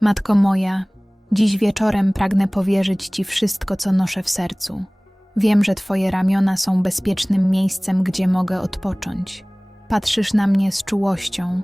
Matko moja, dziś wieczorem pragnę powierzyć Ci wszystko, co noszę w sercu. Wiem, że Twoje ramiona są bezpiecznym miejscem, gdzie mogę odpocząć. Patrzysz na mnie z czułością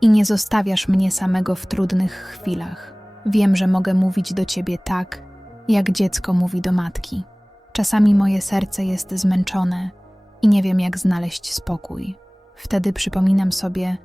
i nie zostawiasz mnie samego w trudnych chwilach. Wiem, że mogę mówić do Ciebie tak, jak dziecko mówi do matki. Czasami moje serce jest zmęczone i nie wiem, jak znaleźć spokój. Wtedy przypominam sobie,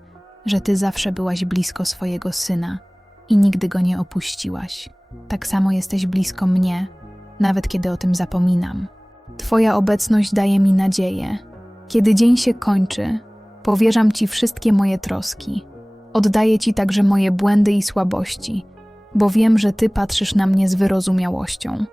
że Ty zawsze byłaś blisko swojego syna i nigdy go nie opuściłaś. Tak samo jesteś blisko mnie, nawet kiedy o tym zapominam. Twoja obecność daje mi nadzieję. Kiedy dzień się kończy, powierzam Ci wszystkie moje troski. Oddaję Ci także moje błędy i słabości, bo wiem, że Ty patrzysz na mnie z wyrozumiałością.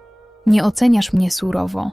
Nie oceniasz mnie surowo,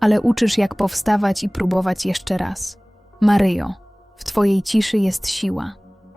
ale uczysz, jak powstawać i próbować jeszcze raz. Maryjo, w Twojej ciszy jest siła.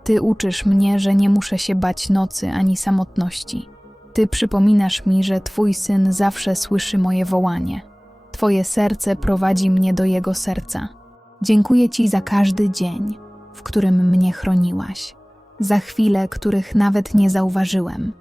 Ty uczysz mnie, że nie muszę się bać nocy ani samotności. Ty przypominasz mi, że Twój syn zawsze słyszy moje wołanie. Twoje serce prowadzi mnie do jego serca. Dziękuję Ci za każdy dzień, w którym mnie chroniłaś, za chwile, których nawet nie zauważyłem,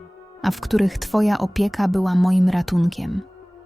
a w których Twoja opieka była moim ratunkiem.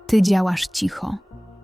Ty działasz cicho,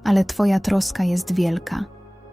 ale Twoja troska jest wielka.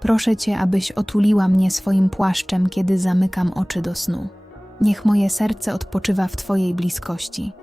Proszę Cię, abyś otuliła mnie swoim płaszczem, kiedy zamykam oczy do snu. Niech moje serce odpoczywa w Twojej bliskości.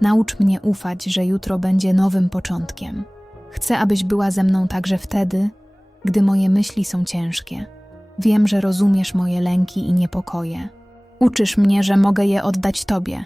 Naucz mnie ufać, że jutro będzie nowym początkiem. Chcę, abyś była ze mną także wtedy, gdy moje myśli są ciężkie. Wiem, że rozumiesz moje lęki i niepokoje. Uczysz mnie, że mogę je oddać Tobie,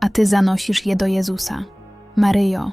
a Ty zanosisz je do Jezusa. Maryjo,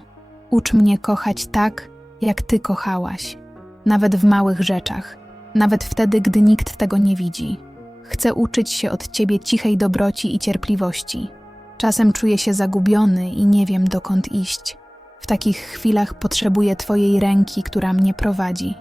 ucz mnie kochać tak, jak Ty kochałaś, nawet w małych rzeczach, nawet wtedy, gdy nikt tego nie widzi. Chcę uczyć się od Ciebie cichej dobroci i cierpliwości. Czasem czuję się zagubiony i nie wiem, dokąd iść. W takich chwilach potrzebuję Twojej ręki, która mnie prowadzi.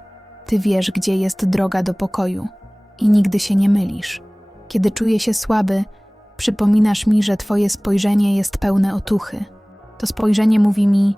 Ty wiesz, gdzie jest droga do pokoju i nigdy się nie mylisz. Kiedy czuję się słaby, przypominasz mi, że Twoje spojrzenie jest pełne otuchy. To spojrzenie mówi mi: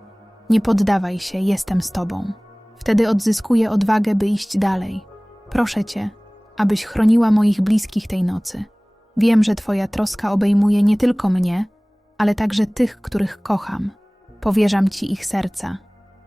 Nie poddawaj się, jestem z Tobą. Wtedy odzyskuję odwagę, by iść dalej. Proszę Cię, abyś chroniła moich bliskich tej nocy. Wiem, że Twoja troska obejmuje nie tylko mnie, ale także tych, których kocham. Powierzam Ci ich serca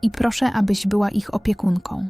i proszę, abyś była ich opiekunką.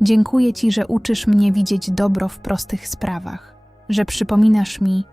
Dziękuję Ci, że uczysz mnie widzieć dobro w prostych sprawach, że przypominasz mi,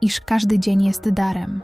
iż każdy dzień jest darem.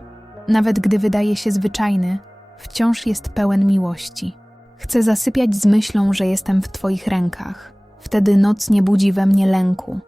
Nawet gdy wydaje się zwyczajny, wciąż jest pełen miłości. Chcę zasypiać z myślą, że jestem w Twoich rękach. Wtedy noc nie budzi we mnie lęku,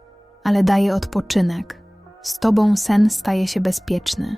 ale daje odpoczynek. Z Tobą sen staje się bezpieczny.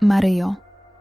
Maryjo,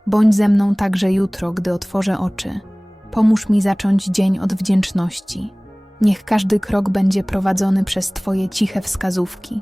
bądź ze mną także jutro, gdy otworzę oczy. Pomóż mi zacząć dzień od wdzięczności. Niech każdy krok będzie prowadzony przez Twoje ciche wskazówki.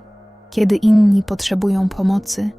Kiedy inni potrzebują pomocy,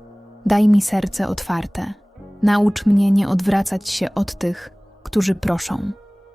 daj mi serce otwarte. Naucz mnie nie odwracać się od tych, którzy proszą.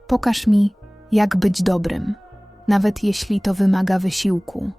Pokaż mi, jak być dobrym, nawet jeśli to wymaga wysiłku.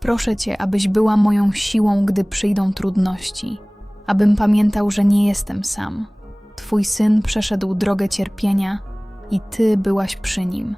Proszę Cię, abyś była moją siłą, gdy przyjdą trudności, abym pamiętał, że nie jestem sam. Twój syn przeszedł drogę cierpienia i Ty byłaś przy nim,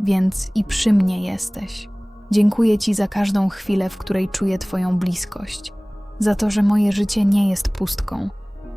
więc i przy mnie jesteś. Dziękuję Ci za każdą chwilę, w której czuję Twoją bliskość, za to, że moje życie nie jest pustką,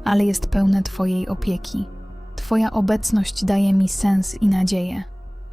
ale jest pełne Twojej opieki. Twoja obecność daje mi sens i nadzieję.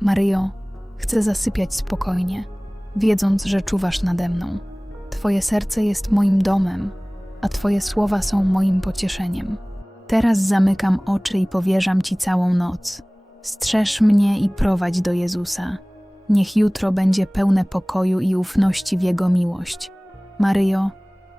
Maryjo, chcę zasypiać spokojnie, wiedząc, że czuwasz nade mną. Twoje serce jest moim domem, a Twoje słowa są moim pocieszeniem. Teraz zamykam oczy i powierzam Ci całą noc. Strzeż mnie i prowadź do Jezusa. Niech jutro będzie pełne pokoju i ufności w Jego miłość. Maryjo,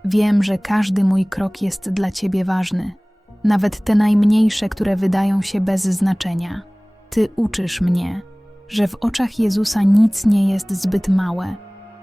wiem, że każdy mój krok jest dla Ciebie ważny, nawet te najmniejsze, które wydają się bez znaczenia. Ty uczysz mnie, że w oczach Jezusa nic nie jest zbyt małe,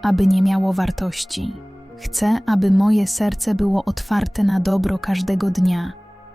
aby nie miało wartości. Chcę, aby moje serce było otwarte na dobro każdego dnia.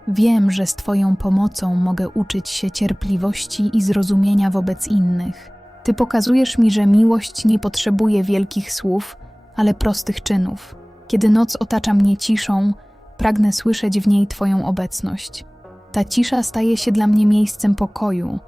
Wiem, że z Twoją pomocą mogę uczyć się cierpliwości i zrozumienia wobec innych. Ty pokazujesz mi, że miłość nie potrzebuje wielkich słów, ale prostych czynów. Kiedy noc otacza mnie ciszą, pragnę słyszeć w niej Twoją obecność. Ta cisza staje się dla mnie miejscem pokoju,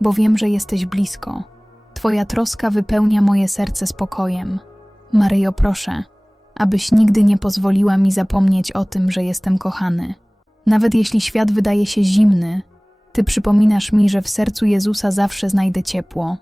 bo wiem, że jesteś blisko. Twoja troska wypełnia moje serce spokojem. Maryjo, proszę, abyś nigdy nie pozwoliła mi zapomnieć o tym, że jestem kochany. Nawet jeśli świat wydaje się zimny, Ty przypominasz mi, że w sercu Jezusa zawsze znajdę ciepło.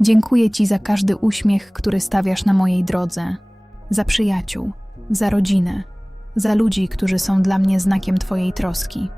Dziękuję Ci za każdy uśmiech, który stawiasz na mojej drodze, za przyjaciół, za rodzinę, za ludzi, którzy są dla mnie znakiem Twojej troski.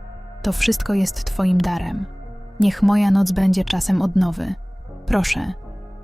To wszystko jest Twoim darem. Niech moja noc będzie czasem odnowy. Proszę,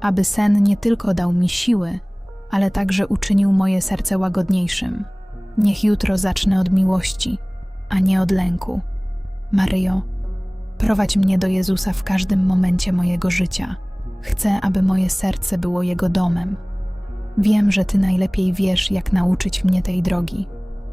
aby sen nie tylko dał mi siły, ale także uczynił moje serce łagodniejszym. Niech jutro zacznę od miłości, a nie od lęku. Maryjo, prowadź mnie do Jezusa w każdym momencie mojego życia. Chcę, aby moje serce było Jego domem. Wiem, że Ty najlepiej wiesz, jak nauczyć mnie tej drogi.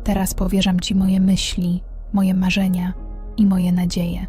Teraz powierzam Ci moje myśli, moje marzenia i moje nadzieje.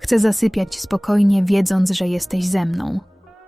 Chcę zasypiać spokojnie, wiedząc, że jesteś ze mną.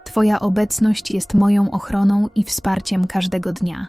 Twoja obecność jest moją ochroną i wsparciem każdego dnia.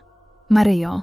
Maryjo,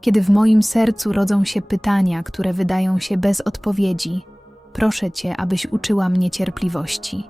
kiedy w moim sercu rodzą się pytania, które wydają się bez odpowiedzi, proszę Cię, abyś uczyła mnie cierpliwości.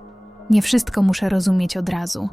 Nie wszystko muszę rozumieć od razu,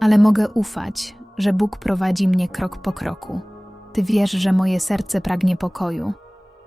ale mogę ufać, że Bóg prowadzi mnie krok po kroku. Ty wiesz, że moje serce pragnie pokoju,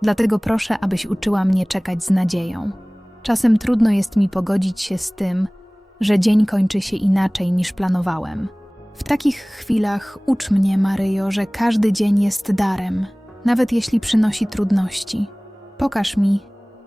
dlatego proszę, abyś uczyła mnie czekać z nadzieją. Czasem trudno jest mi pogodzić się z tym, że dzień kończy się inaczej niż planowałem. W takich chwilach ucz mnie, Maryjo, że każdy dzień jest darem, nawet jeśli przynosi trudności. Pokaż mi,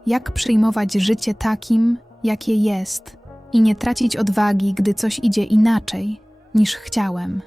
jak przyjmować życie takim, jakie jest, i nie tracić odwagi, gdy coś idzie inaczej niż chciałem.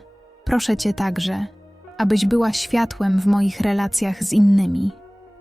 Proszę Cię także, abyś była światłem w moich relacjach z innymi.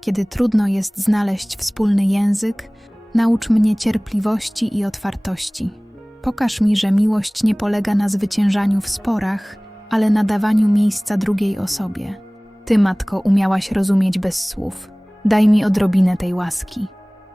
Kiedy trudno jest znaleźć wspólny język, naucz mnie cierpliwości i otwartości. Pokaż mi, że miłość nie polega na zwyciężaniu w sporach, ale na dawaniu miejsca drugiej osobie. Ty, matko, umiałaś rozumieć bez słów. Daj mi odrobinę tej łaski.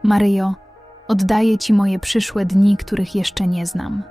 Maryjo, oddaję Ci moje przyszłe dni, których jeszcze nie znam.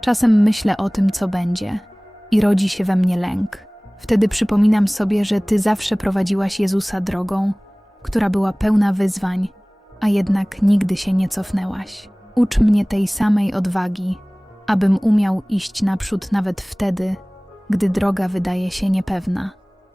Czasem myślę o tym, co będzie, i rodzi się we mnie lęk. Wtedy przypominam sobie, że Ty zawsze prowadziłaś Jezusa drogą, która była pełna wyzwań, a jednak nigdy się nie cofnęłaś. Ucz mnie tej samej odwagi, abym umiał iść naprzód nawet wtedy, gdy droga wydaje się niepewna.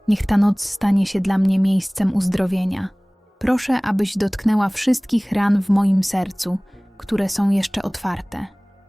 Niech ta noc stanie się dla mnie miejscem uzdrowienia. Proszę, abyś dotknęła wszystkich ran w moim sercu, które są jeszcze otwarte.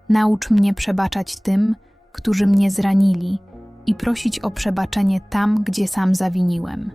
Naucz mnie przebaczać tym, którzy mnie zranili i prosić o przebaczenie tam, gdzie sam zawiniłem.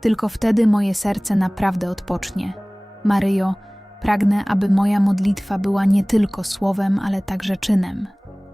Tylko wtedy moje serce naprawdę odpocznie. Maryjo, pragnę, aby moja modlitwa była nie tylko słowem, ale także czynem.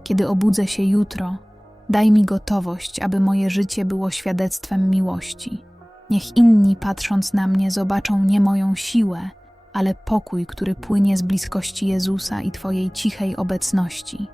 Kiedy obudzę się jutro, daj mi gotowość, aby moje życie było świadectwem miłości. Niech inni, patrząc na mnie, zobaczą nie moją siłę, ale pokój, który płynie z bliskości Jezusa i Twojej cichej obecności.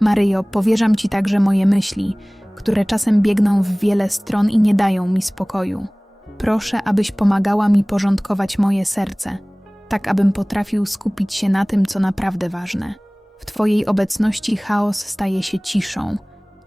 Maryjo, powierzam Ci także moje myśli, które czasem biegną w wiele stron i nie dają mi spokoju. Proszę, abyś pomagała mi porządkować moje serce, tak abym potrafił skupić się na tym, co naprawdę ważne. W Twojej obecności chaos staje się ciszą,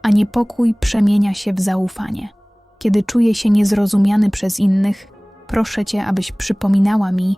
a niepokój przemienia się w zaufanie. Kiedy czuję się niezrozumiany przez innych, proszę Cię, abyś przypominała mi,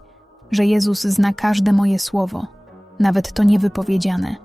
że Jezus zna każde moje słowo, nawet to niewypowiedziane.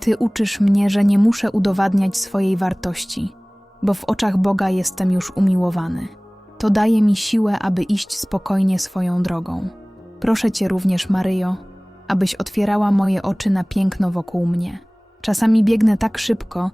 Ty uczysz mnie, że nie muszę udowadniać swojej wartości, bo w oczach Boga jestem już umiłowany. To daje mi siłę, aby iść spokojnie swoją drogą. Proszę Cię również, Maryjo, abyś otwierała moje oczy na piękno wokół mnie. Czasami biegnę tak szybko,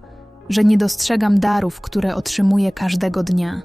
że nie dostrzegam darów, które otrzymuję każdego dnia.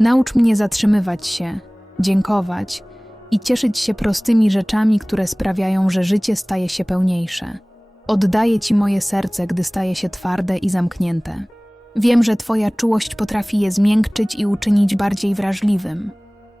Naucz mnie zatrzymywać się, dziękować i cieszyć się prostymi rzeczami, które sprawiają, że życie staje się pełniejsze. Oddaję Ci moje serce, gdy staje się twarde i zamknięte. Wiem, że Twoja czułość potrafi je zmiękczyć i uczynić bardziej wrażliwym.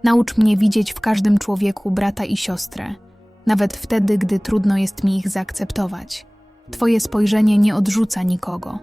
Naucz mnie widzieć w każdym człowieku brata i siostrę, nawet wtedy, gdy trudno jest mi ich zaakceptować. Twoje spojrzenie nie odrzuca nikogo.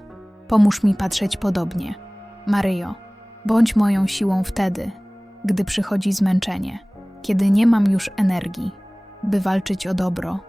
Pomóż mi patrzeć podobnie. Maryjo, bądź moją siłą wtedy, gdy przychodzi zmęczenie, kiedy nie mam już energii, by walczyć o dobro.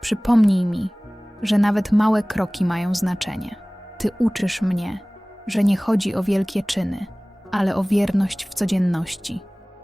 Przypomnij mi, że nawet małe kroki mają znaczenie. Ty uczysz mnie, że nie chodzi o wielkie czyny, ale o wierność w codzienności.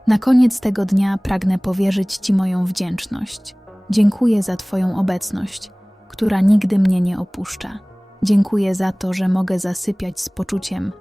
Na koniec tego dnia pragnę powierzyć Ci moją wdzięczność. Dziękuję za Twoją obecność, która nigdy mnie nie opuszcza. Dziękuję za to, że mogę zasypiać z poczuciem,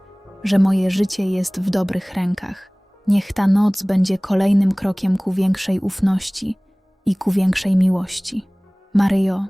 że moje życie jest w dobrych rękach. Niech ta noc będzie kolejnym krokiem ku większej ufności i ku większej miłości. Maryjo,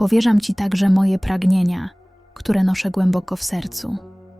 Powierzam Ci także moje pragnienia, które noszę głęboko w sercu.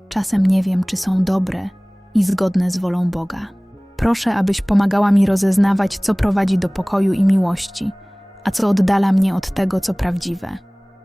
Czasem nie wiem, czy są dobre i zgodne z wolą Boga. Proszę, abyś pomagała mi rozeznawać, co prowadzi do pokoju i miłości, a co oddala mnie od tego, co prawdziwe.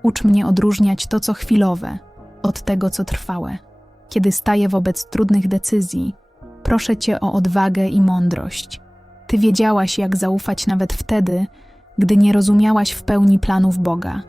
Ucz mnie odróżniać to, co chwilowe, od tego, co trwałe. Kiedy staję wobec trudnych decyzji, proszę Cię o odwagę i mądrość. Ty wiedziałaś, jak zaufać nawet wtedy, gdy nie rozumiałaś w pełni planów Boga.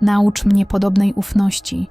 Naucz mnie podobnej ufności,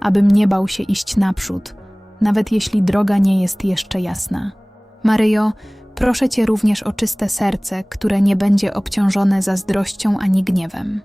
abym nie bał się iść naprzód, nawet jeśli droga nie jest jeszcze jasna. Maryjo, proszę Cię również o czyste serce, które nie będzie obciążone zazdrością ani gniewem.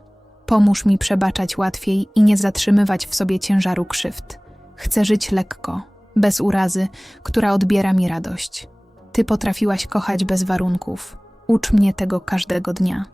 Pomóż mi przebaczać łatwiej i nie zatrzymywać w sobie ciężaru krzywd. Chcę żyć lekko, bez urazy, która odbiera mi radość. Ty potrafiłaś kochać bez warunków. Ucz mnie tego każdego dnia.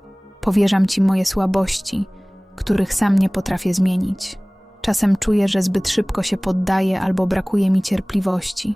Powierzam Ci moje słabości, których sam nie potrafię zmienić. Czasem czuję, że zbyt szybko się poddaję albo brakuje mi cierpliwości.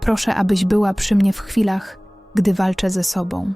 Proszę, abyś była przy mnie w chwilach, gdy walczę ze sobą.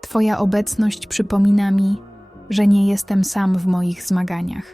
Twoja obecność przypomina mi, że nie jestem sam w moich zmaganiach.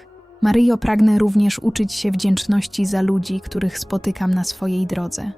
Maryjo, pragnę również uczyć się wdzięczności za ludzi, których spotykam na swojej drodze.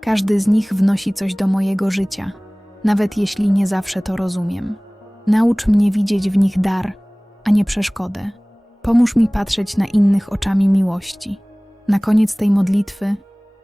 Każdy z nich wnosi coś do mojego życia, nawet jeśli nie zawsze to rozumiem. Naucz mnie widzieć w nich dar, a nie przeszkodę. Pomóż mi patrzeć na innych oczami miłości. Na koniec tej modlitwy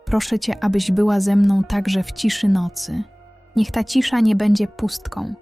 proszę Cię, abyś była ze mną także w ciszy nocy. Niech ta cisza nie będzie pustką,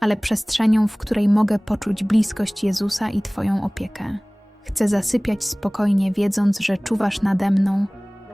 ale przestrzenią, w której mogę poczuć bliskość Jezusa i Twoją opiekę. Chcę zasypiać spokojnie, wiedząc, że czuwasz nade mną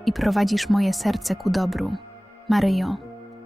i prowadzisz moje serce ku dobru. Maryjo,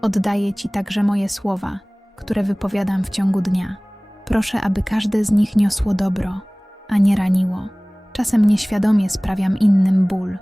oddaję Ci także moje słowa, które wypowiadam w ciągu dnia. Proszę, aby każde z nich niosło dobro, a nie raniło. Czasem nieświadomie sprawiam innym ból.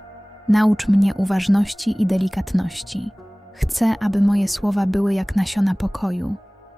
Naucz mnie uważności i delikatności. Chcę, aby moje słowa były jak nasiona pokoju,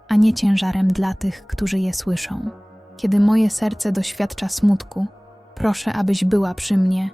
a nie ciężarem dla tych, którzy je słyszą. Kiedy moje serce doświadcza smutku, proszę, abyś była przy mnie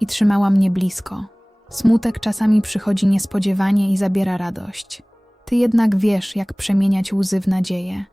i trzymała mnie blisko. Smutek czasami przychodzi niespodziewanie i zabiera radość. Ty jednak wiesz, jak przemieniać łzy w nadzieję.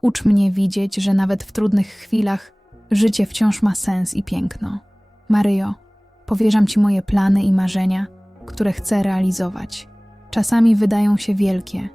Ucz mnie widzieć, że nawet w trudnych chwilach życie wciąż ma sens i piękno. Maryjo, powierzam Ci moje plany i marzenia, które chcę realizować. Czasami wydają się wielkie,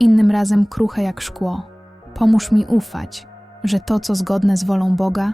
innym razem kruche jak szkło. Pomóż mi ufać, że to, co zgodne z wolą Boga,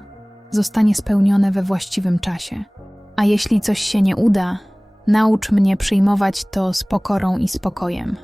zostanie spełnione we właściwym czasie. A jeśli coś się nie uda, naucz mnie przyjmować to z pokorą i spokojem.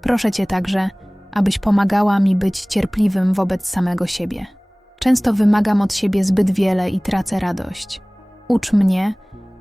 Proszę Cię także, abyś pomagała mi być cierpliwym wobec samego siebie. Często wymagam od siebie zbyt wiele i tracę radość. Ucz mnie,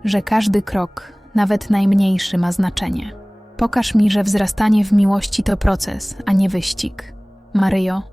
że każdy krok, nawet najmniejszy, ma znaczenie. Pokaż mi, że wzrastanie w miłości to proces, a nie wyścig. Maryjo,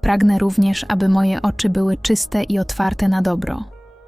pragnę również, aby moje oczy były czyste i otwarte na dobro.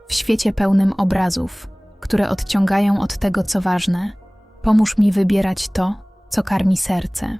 W świecie pełnym obrazów, które odciągają od tego, co ważne, pomóż mi wybierać to, co karmi serce.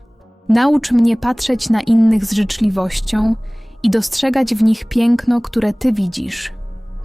Naucz mnie patrzeć na innych z życzliwością i dostrzegać w nich piękno, które Ty widzisz.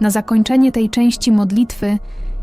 Na zakończenie tej części modlitwy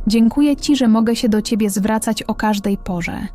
dziękuję Ci, że mogę się do Ciebie zwracać o każdej porze.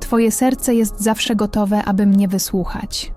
Twoje serce jest zawsze gotowe, aby mnie wysłuchać.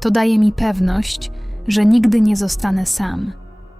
To daje mi pewność, że nigdy nie zostanę sam,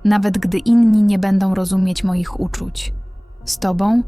nawet gdy inni nie będą rozumieć moich uczuć. Z Tobą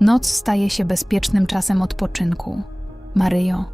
noc staje się bezpiecznym czasem odpoczynku. Maryjo,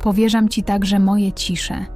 powierzam Ci także moje cisze,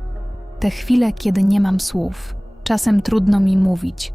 te chwile, kiedy nie mam słów. Czasem trudno mi mówić,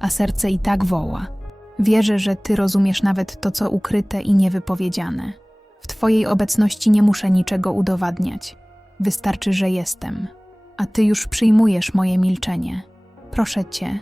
a serce i tak woła. Wierzę, że Ty rozumiesz nawet to, co ukryte i niewypowiedziane. W Twojej obecności nie muszę niczego udowadniać. Wystarczy, że jestem, a Ty już przyjmujesz moje milczenie. Proszę Cię,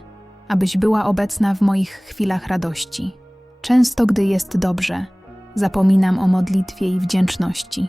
abyś była obecna w moich chwilach radości. Często, gdy jest dobrze, zapominam o modlitwie i wdzięczności.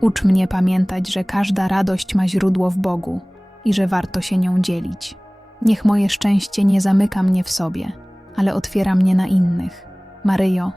Ucz mnie pamiętać, że każda radość ma źródło w Bogu i że warto się nią dzielić. Niech moje szczęście nie zamyka mnie w sobie, ale otwiera mnie na innych. Maryjo,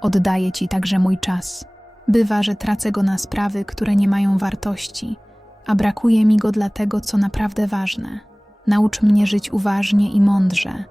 oddaję Ci także mój czas. Bywa, że tracę go na sprawy, które nie mają wartości, a brakuje mi go dla tego, co naprawdę ważne. Naucz mnie żyć uważnie i mądrze,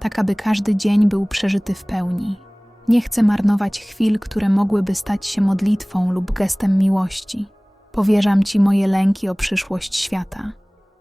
tak aby każdy dzień był przeżyty w pełni. Nie chcę marnować chwil, które mogłyby stać się modlitwą lub gestem miłości. Powierzam Ci moje lęki o przyszłość świata.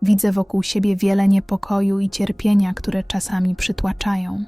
Widzę wokół siebie wiele niepokoju i cierpienia, które czasami przytłaczają.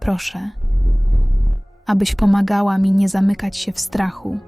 Proszę, abyś pomagała mi nie zamykać się w strachu,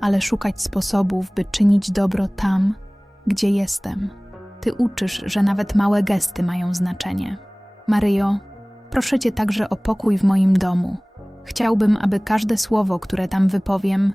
ale szukać sposobów, by czynić dobro tam, gdzie jestem. Ty uczysz, że nawet małe gesty mają znaczenie. Maryjo, proszę Cię także o pokój w moim domu. Chciałbym, aby każde słowo, które tam wypowiem,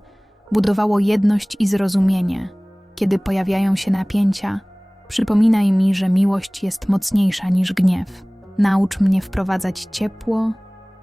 budowało jedność i zrozumienie. Kiedy pojawiają się napięcia, przypominaj mi, że miłość jest mocniejsza niż gniew. Naucz mnie wprowadzać ciepło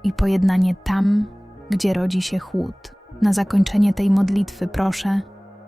i pojednanie tam, gdzie rodzi się chłód. Na zakończenie tej modlitwy proszę,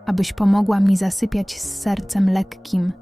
abyś pomogła mi zasypiać z sercem lekkim,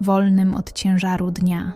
wolnym od ciężaru dnia.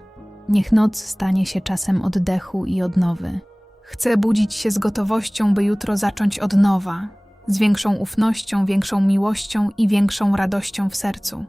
Niech noc stanie się czasem oddechu i odnowy. Chcę budzić się z gotowością, by jutro zacząć od nowa, z większą ufnością, większą miłością i większą radością w sercu.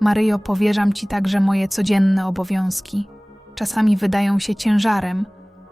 Maryjo, powierzam Ci także moje codzienne obowiązki. Czasami wydają się ciężarem,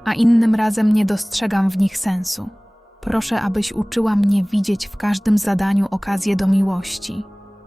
a innym razem nie dostrzegam w nich sensu. Proszę, abyś uczyła mnie widzieć w każdym zadaniu okazję do miłości.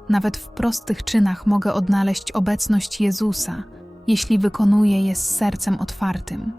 Nawet w prostych czynach mogę odnaleźć obecność Jezusa, jeśli wykonuję je z sercem otwartym.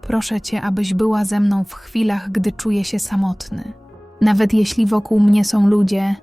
Proszę Cię, abyś była ze mną w chwilach, gdy czuję się samotny. Nawet jeśli wokół mnie są ludzie,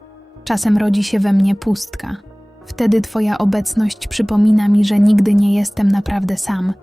czasem rodzi się we mnie pustka. Wtedy Twoja obecność przypomina mi, że nigdy nie jestem naprawdę sam.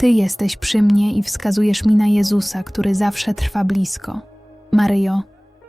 Ty jesteś przy mnie i wskazujesz mi na Jezusa, który zawsze trwa blisko. Maryjo,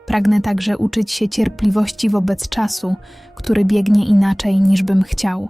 pragnę także uczyć się cierpliwości wobec czasu, który biegnie inaczej niż bym chciał.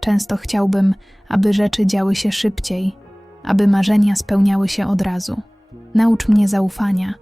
Często chciałbym, aby rzeczy działy się szybciej, aby marzenia spełniały się od razu. Naucz mnie zaufania,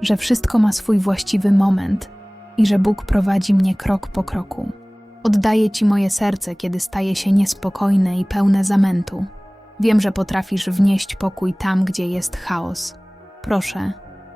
że wszystko ma swój właściwy moment i że Bóg prowadzi mnie krok po kroku. Oddaję Ci moje serce, kiedy staje się niespokojne i pełne zamętu. Wiem, że potrafisz wnieść pokój tam, gdzie jest chaos. Proszę,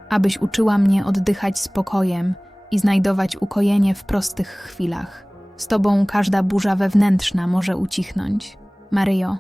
abyś uczyła mnie oddychać spokojem i znajdować ukojenie w prostych chwilach. Z Tobą każda burza wewnętrzna może ucichnąć. Maryjo,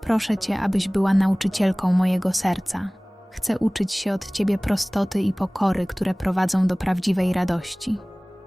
proszę Cię, abyś była nauczycielką mojego serca. Chcę uczyć się od Ciebie prostoty i pokory, które prowadzą do prawdziwej radości.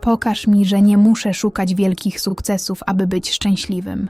Pokaż mi, że nie muszę szukać wielkich sukcesów, aby być szczęśliwym.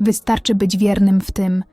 Wystarczy być wiernym w tym,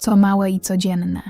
co małe i codzienne.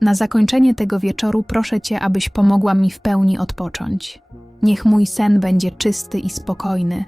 Na zakończenie tego wieczoru proszę Cię, abyś pomogła mi w pełni odpocząć. Niech mój sen będzie czysty i spokojny,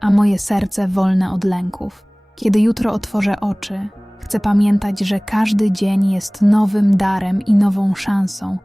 a moje serce wolne od lęków. Kiedy jutro otworzę oczy, chcę pamiętać, że każdy dzień jest nowym darem i nową szansą,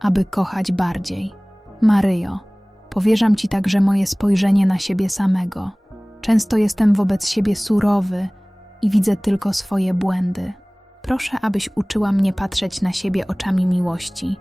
aby kochać bardziej. Maryjo, powierzam Ci także moje spojrzenie na siebie samego. Często jestem wobec siebie surowy i widzę tylko swoje błędy. Proszę, abyś uczyła mnie patrzeć na siebie oczami miłości,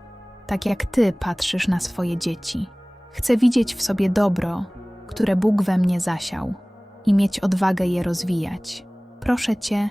tak jak Ty patrzysz na swoje dzieci. Chcę widzieć w sobie dobro, które Bóg we mnie zasiał i mieć odwagę je rozwijać. Proszę Cię,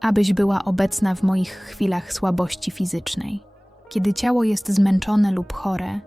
abyś była obecna w moich chwilach słabości fizycznej. Kiedy ciało jest zmęczone lub chore,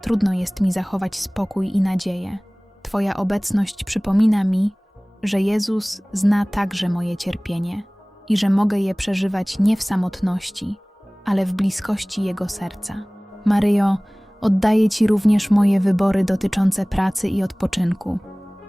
trudno jest mi zachować spokój i nadzieję. Twoja obecność przypomina mi, że Jezus zna także moje cierpienie i że mogę je przeżywać nie w samotności, ale w bliskości Jego serca. Maryjo, oddaję Ci również moje wybory dotyczące pracy i odpoczynku.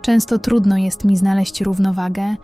Często trudno jest mi znaleźć równowagę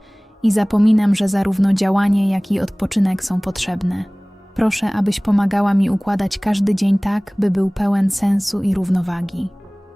i zapominam, że zarówno działanie, jak i odpoczynek są potrzebne. Proszę, abyś pomagała mi układać każdy dzień tak, by był pełen sensu i równowagi.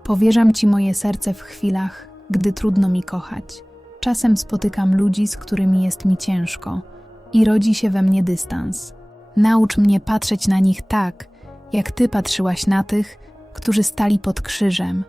Powierzam Ci moje serce w chwilach, gdy trudno mi kochać. Czasem spotykam ludzi, z którymi jest mi ciężko i rodzi się we mnie dystans. Naucz mnie patrzeć na nich tak, jak Ty patrzyłaś na tych, którzy stali pod krzyżem,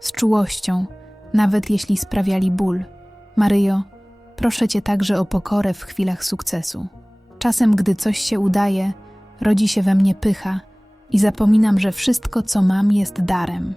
z czułością, nawet jeśli sprawiali ból. Maryjo, proszę Cię także o pokorę w chwilach sukcesu. Czasem, gdy coś się udaje, rodzi się we mnie pycha i zapominam, że wszystko, co mam, jest darem.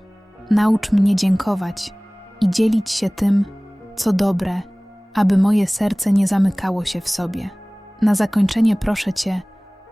Naucz mnie dziękować i dzielić się tym, co dobre, aby moje serce nie zamykało się w sobie. Na zakończenie proszę Cię,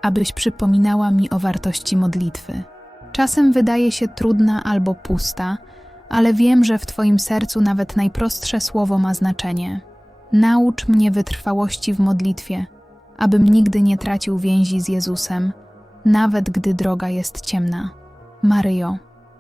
abyś przypominała mi o wartości modlitwy. Czasem wydaje się trudna albo pusta, ale wiem, że w Twoim sercu nawet najprostsze słowo ma znaczenie. Naucz mnie wytrwałości w modlitwie, abym nigdy nie tracił więzi z Jezusem, nawet gdy droga jest ciemna. Maryjo,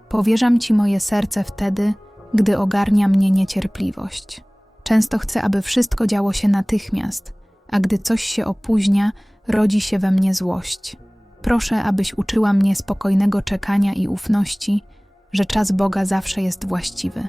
powierzam Ci moje serce wtedy, gdy ogarnia mnie niecierpliwość. Często chcę, aby wszystko działo się natychmiast, a gdy coś się opóźnia, rodzi się we mnie złość. Proszę, abyś uczyła mnie spokojnego czekania i ufności, że czas Boga zawsze jest właściwy.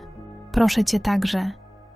Proszę Cię także,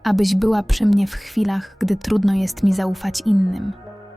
abyś była przy mnie w chwilach, gdy trudno jest mi zaufać innym.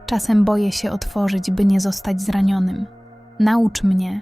Czasem boję się otworzyć, by nie zostać zranionym. Naucz mnie,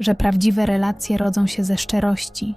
że prawdziwe relacje rodzą się ze szczerości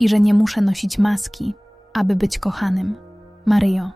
i że nie muszę nosić maski, aby być kochanym. Maryjo,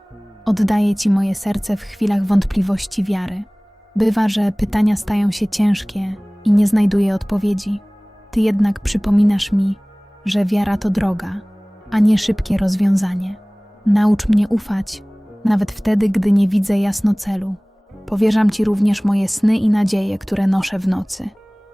oddaję Ci moje serce w chwilach wątpliwości wiary. Bywa, że pytania stają się ciężkie i nie znajduję odpowiedzi. Ty jednak przypominasz mi, że wiara to droga, a nie szybkie rozwiązanie. Naucz mnie ufać, nawet wtedy, gdy nie widzę jasno celu. Powierzam Ci również moje sny i nadzieje, które noszę w nocy.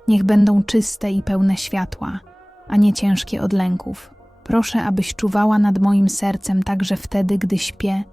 Niech będą czyste i pełne światła, a nie ciężkie od lęków. Proszę, abyś czuwała nad moim sercem także wtedy, gdy śpię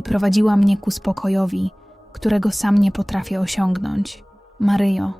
i prowadziła mnie ku spokojowi, którego sam nie potrafię osiągnąć. Maryjo,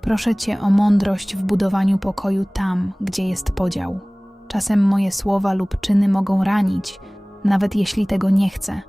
proszę Cię o mądrość w budowaniu pokoju tam, gdzie jest podział. Czasem moje słowa lub czyny mogą ranić, nawet jeśli tego nie chcę.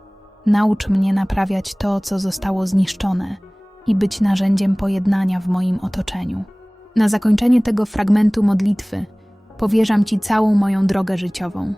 Naucz mnie naprawiać to, co zostało zniszczone i być narzędziem pojednania w moim otoczeniu. Na zakończenie tego fragmentu modlitwy powierzam Ci całą moją drogę życiową.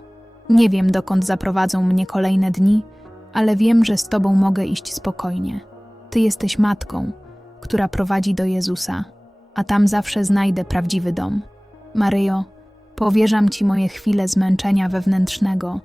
Nie wiem, dokąd zaprowadzą mnie kolejne dni, ale wiem, że z Tobą mogę iść spokojnie. Ty jesteś matką, która prowadzi do Jezusa, a tam zawsze znajdę prawdziwy dom. Maryjo, powierzam Ci moje chwile zmęczenia wewnętrznego,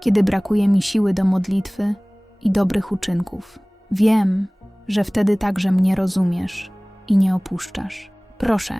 kiedy brakuje mi siły do modlitwy i dobrych uczynków. Wiem, że wtedy także mnie rozumiesz i nie opuszczasz. Proszę,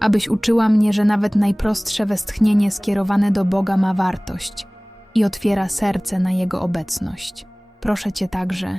abyś uczyła mnie, że nawet najprostsze westchnienie skierowane do Boga ma wartość i otwiera serce na Jego obecność. Proszę Cię także,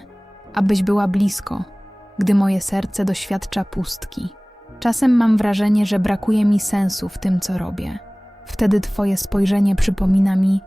abyś była blisko, gdy moje serce doświadcza pustki. Czasem mam wrażenie, że brakuje mi sensu w tym, co robię. Wtedy Twoje spojrzenie przypomina mi,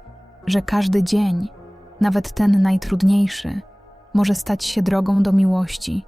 że każdy dzień, nawet ten najtrudniejszy, może stać się drogą do miłości,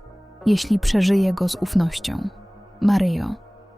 jeśli przeżyję go z ufnością. Maryjo,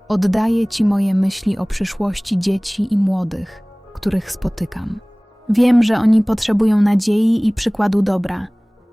oddaję Ci moje myśli o przyszłości dzieci i młodych, których spotykam. Wiem, że oni potrzebują nadziei i przykładu dobra.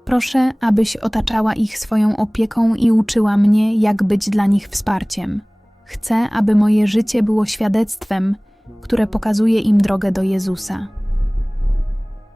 Proszę, abyś otaczała ich swoją opieką i uczyła mnie, jak być dla nich wsparciem. Chcę, aby moje życie było świadectwem, które pokazuje im drogę do Jezusa.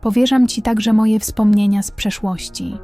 Powierzam Ci także moje wspomnienia z przeszłości.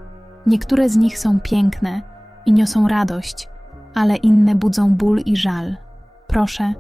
Niektóre z nich są piękne i niosą radość, ale inne budzą ból i żal. Proszę,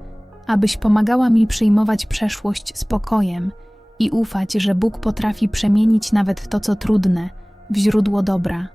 abyś pomagała mi przyjmować przeszłość spokojem i ufać, że Bóg potrafi przemienić nawet to, co trudne, w źródło dobra.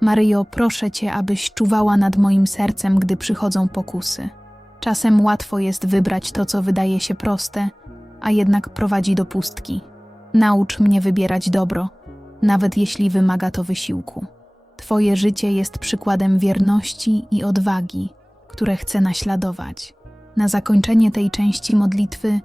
Maryjo, proszę Cię, abyś czuwała nad moim sercem, gdy przychodzą pokusy. Czasem łatwo jest wybrać to, co wydaje się proste, a jednak prowadzi do pustki. Naucz mnie wybierać dobro, nawet jeśli wymaga to wysiłku. Twoje życie jest przykładem wierności i odwagi, które chcę naśladować. Na zakończenie tej części modlitwy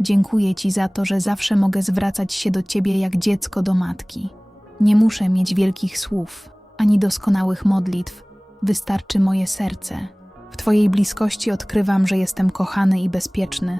dziękuję Ci za to, że zawsze mogę zwracać się do Ciebie jak dziecko do matki. Nie muszę mieć wielkich słów ani doskonałych modlitw, wystarczy moje serce. W Twojej bliskości odkrywam, że jestem kochany i bezpieczny,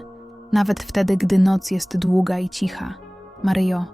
nawet wtedy, gdy noc jest długa i cicha. Maryjo,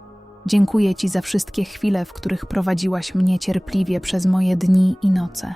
dziękuję Ci za wszystkie chwile, w których prowadziłaś mnie cierpliwie przez moje dni i noce.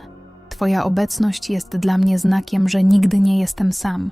Twoja obecność jest dla mnie znakiem, że nigdy nie jestem sam,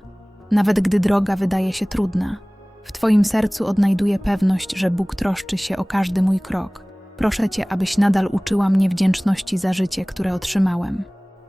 nawet gdy droga wydaje się trudna. W Twoim sercu odnajduję pewność, że Bóg troszczy się o każdy mój krok. Proszę Cię, abyś nadal uczyła mnie wdzięczności za życie, które otrzymałem.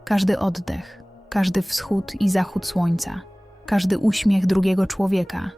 Każdy oddech, każdy wschód i zachód słońca, każdy uśmiech drugiego człowieka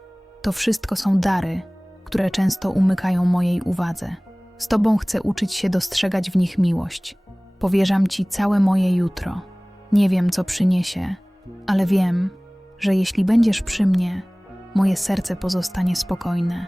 to wszystko są dary, które często umykają mojej uwadze. Z Tobą chcę uczyć się dostrzegać w nich miłość. Powierzam Ci całe moje jutro. Nie wiem, co przyniesie, ale wiem, że jeśli będziesz przy mnie, moje serce pozostanie spokojne.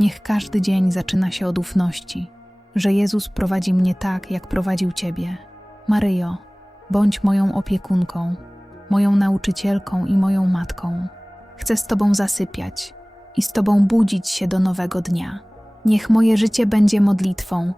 Niech każdy dzień zaczyna się od ufności, że Jezus prowadzi mnie tak, jak prowadził Ciebie. Maryjo, bądź moją opiekunką, moją nauczycielką i moją matką. Chcę z Tobą zasypiać, i z Tobą budzić się do nowego dnia. Niech moje życie będzie modlitwą,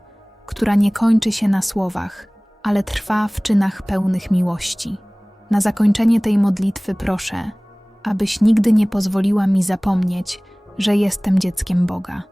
która nie kończy się na słowach, ale trwa w czynach pełnych miłości. Na zakończenie tej modlitwy proszę, abyś nigdy nie pozwoliła mi zapomnieć, że jestem dzieckiem Boga.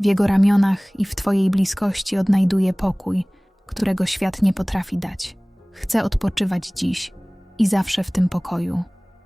W Jego ramionach i w Twojej bliskości odnajduję pokój, którego świat nie potrafi dać. Chcę odpoczywać dziś i zawsze w tym pokoju.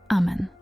Amen.